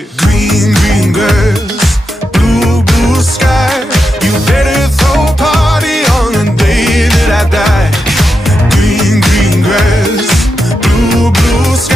Green, green grass, blue, blue sky. You better throw a party on the day that I die. Green, green grass, blue, blue sky.